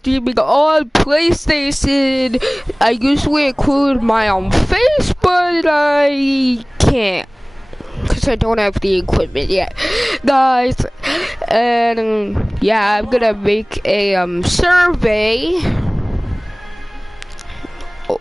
streaming on PlayStation. I usually include my own face, but I can't because I don't have the equipment yet, guys. And yeah, I'm gonna make a um survey. Oh.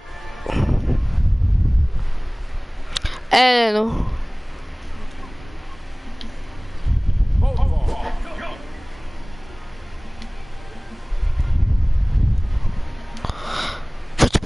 And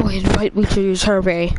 Invite me to your survey?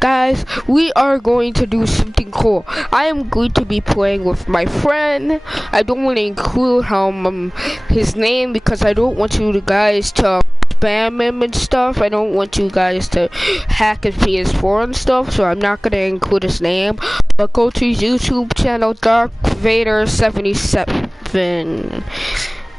Guys, we are going to do something cool. I am going to be playing with my friend. I don't want to include him, um, his name because I don't want you guys to spam him and stuff. I don't want you guys to hack his PS4 and stuff, so I'm not going to include his name. But go to YouTube channel, Dark Vader 77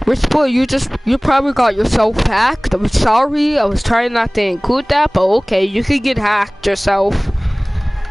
Rich boy, you just, you probably got yourself hacked. I'm sorry, I was trying not to include that, but okay, you can get hacked yourself.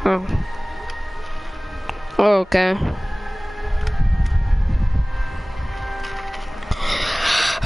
Oh. Okay.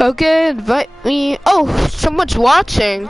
Okay, invite me. Oh, someone's watching.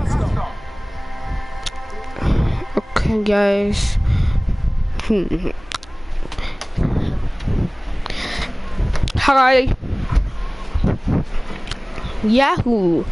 Okay, guys. Hmm. Hi. Yahoo!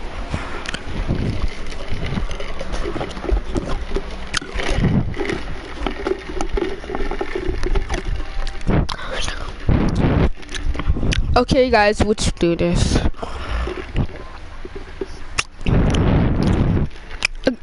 Okay guys, let's do this.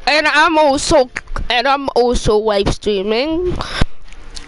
And I'm also and I'm also live streaming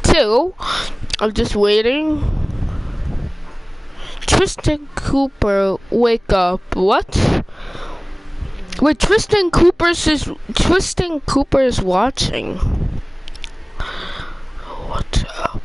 too. I'm just waiting. Tristan Cooper, wake up. What? Wait, Tristan Cooper's is Tristan Cooper is watching. What's up?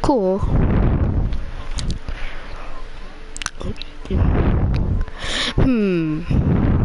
Cool. Hmm.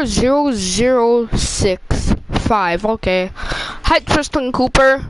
Four zero zero six five. Okay. Hi, Tristan Cooper.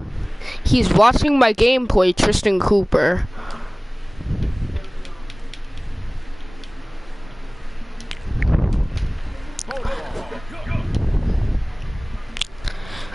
He's watching my gameplay, Tristan Cooper.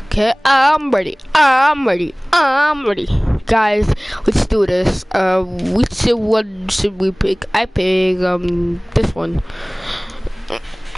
Okay, I'm ready. I'm ready. I'm ready. Guys, let's do this. Uh, which one should we pick? I pick um this one.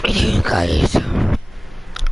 Guys.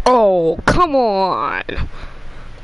Oh, come on.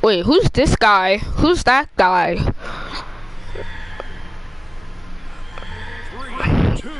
Wait, who's this guy? Who's that guy?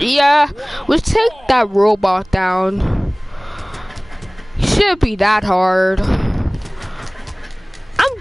Yeah, let's take that robot down. Shouldn't be that hard. I'm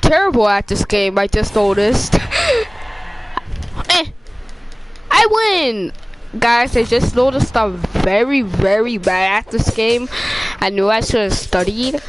terrible at this game, I just noticed. eh. I win! Guys, I just noticed I'm very, very bad at this game. I knew I should have studied.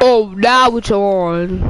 Oh, now it's on.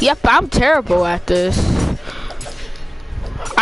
Yep, I'm terrible at this.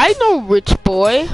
I know Rich Boy.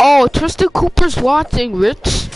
Oh, Tristan Cooper's watching, Rich.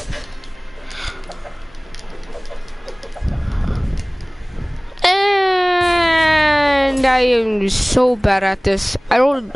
And I am so bad at this. I don't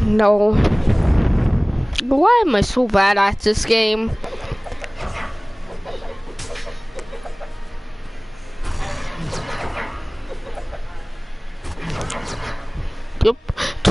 know. Why am I so bad at this game?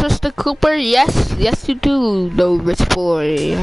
Tristan Cooper, yes, yes you do know Rich Boy.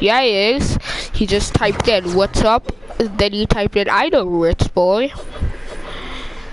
Yeah, he is. He just typed in, what's up? Then he typed in, I know Rich Boy.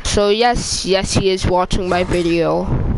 So yes, yes he is watching my video.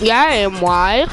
Yeah, I am wife.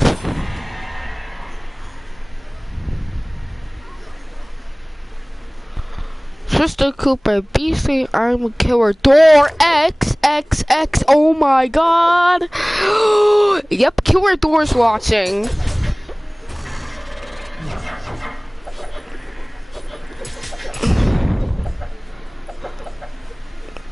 Sister Cooper, BC, I'm a killer. Door X, X, X, oh my god. yep, Killer Door's watching.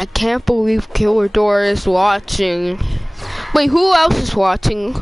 I can't believe Killer Door is watching. Wait, who else is watching?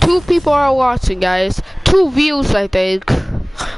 Two people are watching, guys. Two views, I think,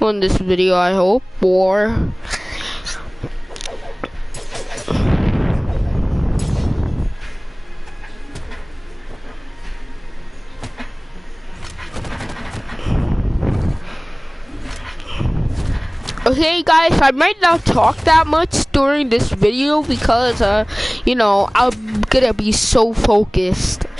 on this video, I hope. Or... Okay guys, I might not talk that much during this video because, uh, you know, I'm gonna be so focused.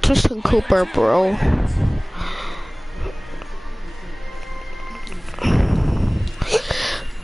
Tristan Cooper, bro.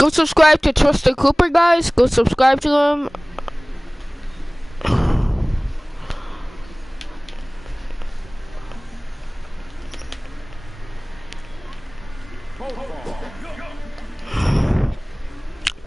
Go subscribe to Tristan Cooper, guys. Go subscribe to him.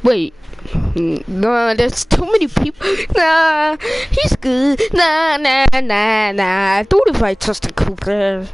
Wait. Nah, there's too many people. Nah, he's good. Nah, nah, nah, nah. Don't invite Tristan Cooper.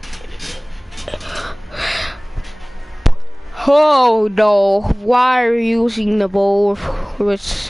Oh no, why are you using the bowl? Which,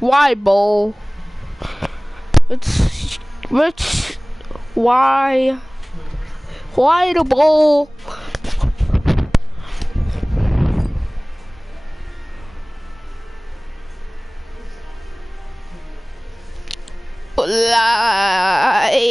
why bowl? It's, which, why, why the bowl? Lie.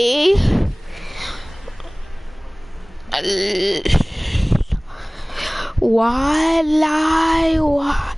Why lie? Why?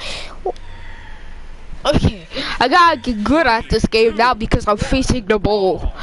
Okay, I gotta get good at this game now because I'm facing the ball.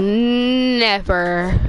Never.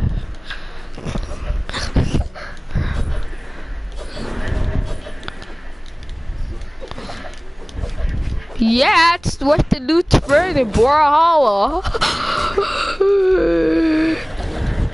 Yeah, it's what the new turn in Brawlhalla.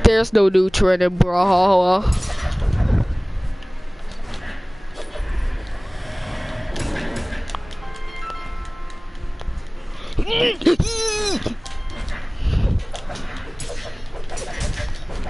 There's no new trend in Brawlhalla.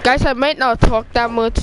Guys, I might not talk that much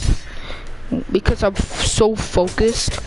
because I'm so focused.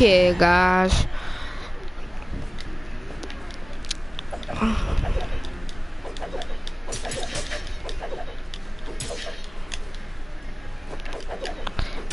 Okay, guys.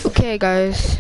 Okay, guys.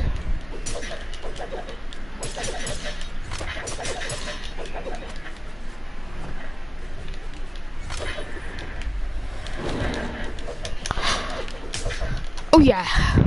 Oh yeah.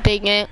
Dang it.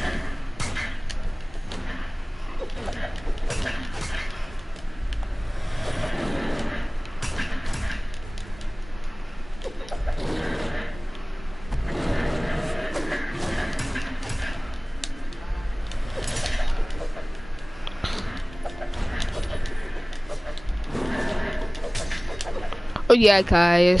Oh yeah, guys.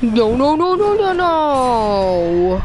No, no, no, no, no, no.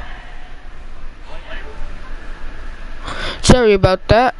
Sorry about that.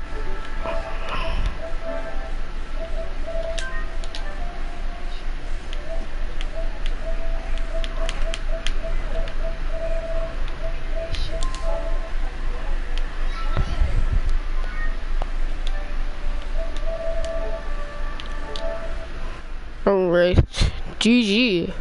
GG.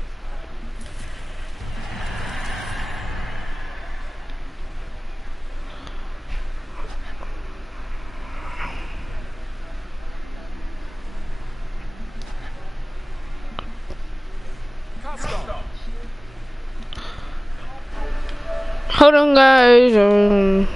Hold on, guys. Um,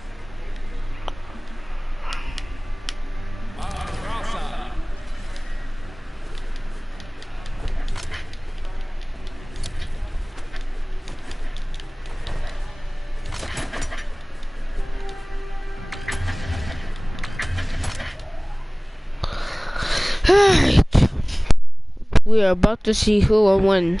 We are about to see who will win.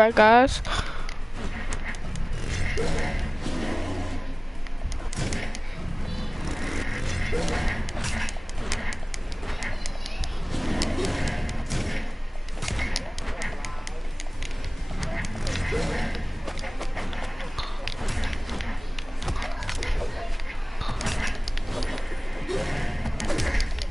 Alright, guys.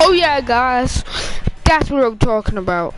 Oh yeah, guys. That's what I'm talking about.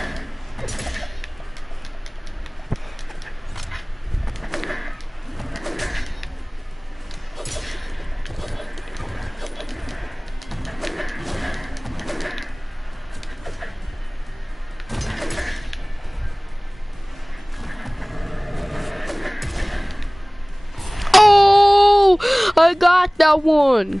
One.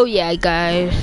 Oh yeah, guys.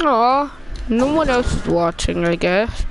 Aw, no one else is watching, I guess.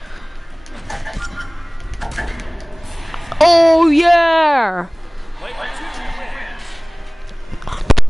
Oh yeah!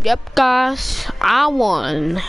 Yep, guys, I won.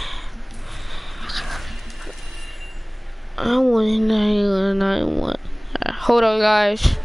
I won, I won, I won. Hold on, guys.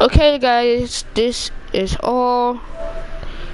Okay, guys, this is all.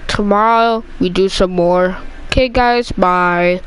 Tomorrow we do some more. Okay, guys, bye.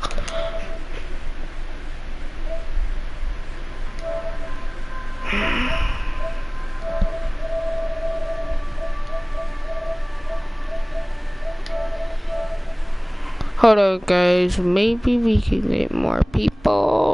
Hold on, guys. Maybe we can get more people.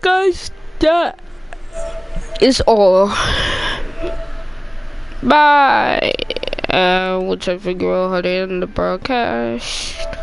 Guys, that is all. Bye. Uh, once I figure out how to end the broadcast.